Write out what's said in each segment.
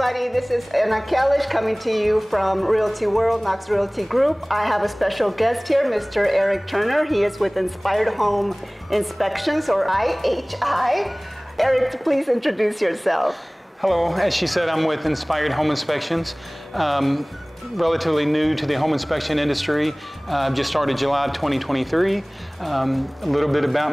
everybody. This is Ena Koellish coming to you from Realty World, Knox Realty Group. I have a special guest here, Mr. Eric Turner. He is with Inspired Home Inspections, or IHI. Eric, please introduce yourself. Hello, as she said, I'm with Inspired Home Inspections. Um, relatively new to the home inspection industry. Uh, just started July 2023. Um, a little bit about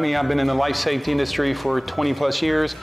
me, I've been in the life safety industry for 20 plus years.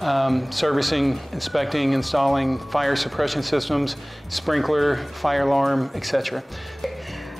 Um, servicing, inspecting, installing fire suppression systems, sprinkler, fire alarm, etc.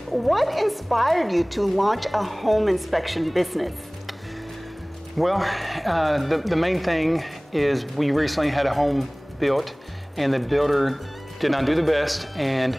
What inspired you to launch a home inspection business? Well, uh, the, the main thing is we recently had a home built and the builder did not do the best and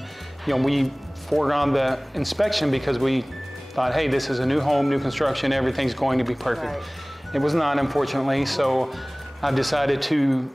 you know we foregone the inspection because we thought hey this is a new home new construction everything's going to be perfect Right. it was not unfortunately so i've decided to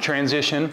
transition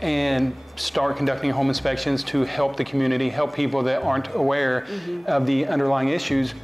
and start conducting home inspections to help the community help people that aren't aware mm-hmm. of the underlying issues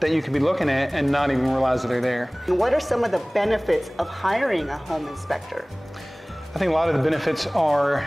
that you could be looking at and not even realize that they're there And what are some of the benefits of hiring a home inspector? I think a lot of the benefits are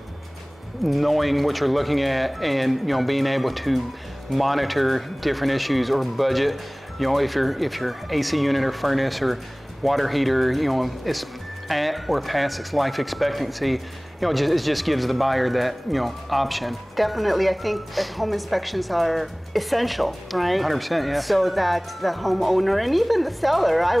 knowing what you're looking at and you know being able to monitor different issues or budget. You know if your if your AC unit or furnace or water heater you know is at or past its life expectancy, you know it just, it just gives the buyer that you know option. Definitely, I think that home inspections are essential, right? 100%, yeah. So that the homeowner and even the seller, I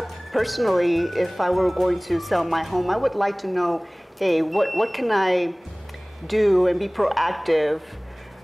personally, if I were going to sell my home, I would like to know, hey, what, what can I do and be proactive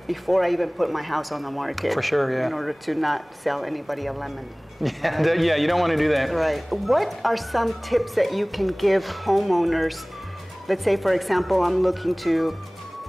before I even put my house on the market? For sure, yeah. In order to not sell anybody a lemon. Yeah, that- yeah, you don't want to do that. Right. What are some tips that you can give homeowners? Let's say, for example, I'm looking to,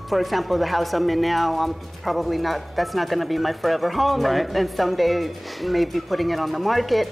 for example, the house I'm in now, I'm probably not, that's not going to be my forever home, Right. and, and someday maybe putting it on the market.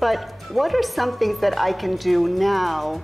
But what are some things that I can do now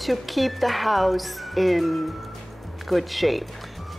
to keep the house in good shape?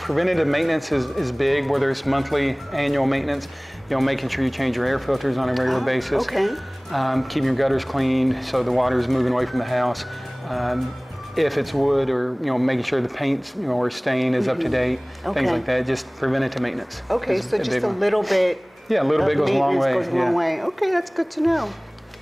Preventative maintenance is, is big, whether it's monthly, annual maintenance, you know, making sure you change your air filters on a regular Oh, basis. okay. Um, keeping your gutters clean so the water is moving away from the house. Um, if it's wood or, you know, making sure the paint, you know, or stain is up to date, Mm-hmm. Okay. things like that, just preventative maintenance. Okay, so big just a one. little bit. Yeah, a little bit goes a long way, Goes a long way. Okay, that's good to know.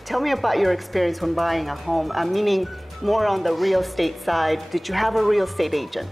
Tell me about your experience when buying a home. Uh, meaning more on the real estate side. Did you have a real estate agent?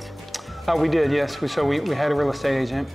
Uh, we did, yes. We, so we, we had a real estate agent.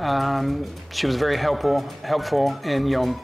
Um, she was very helpful, helpful in you know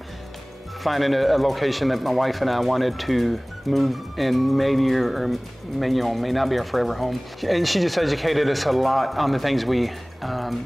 finding a, a location that my wife and I wanted to move in, maybe or, or may, you know may not be our forever home. And she just educated us a lot on the things we um,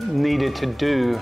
needed to do.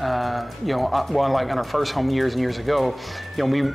Uh, you know, uh, well, like on our first home years and years ago, you know, we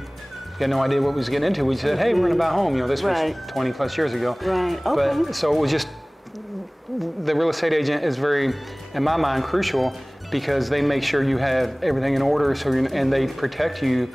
had no idea what we was getting into. We said, "Hey, we're gonna buy a home." You know, this Right. was 20 plus years ago. Right, okay. But so it was just the real estate agent is very, in my mind, crucial because they make sure you have everything in order. So you and they protect you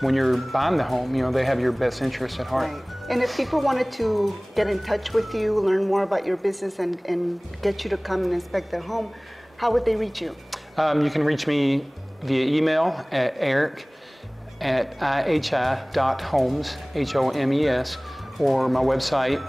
when you're buying the home. You know, they have your best interest at heart. Right. And if people wanted to get in touch with you, learn more about your business, and, and get you to come and inspect their home, how would they reach you? Um, you can reach me via email at eric at ihi.homes, H-O-M-E-S, or my website,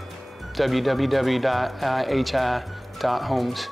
www.ihi.homes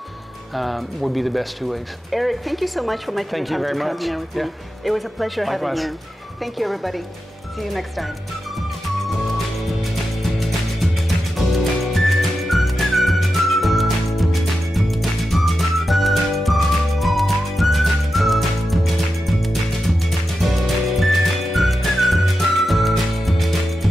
um, would be the best two ways. Eric, thank you so much for making Thank the you very to come much. here with Yeah. me. It was a pleasure having you. Thank you, everybody. See you next time.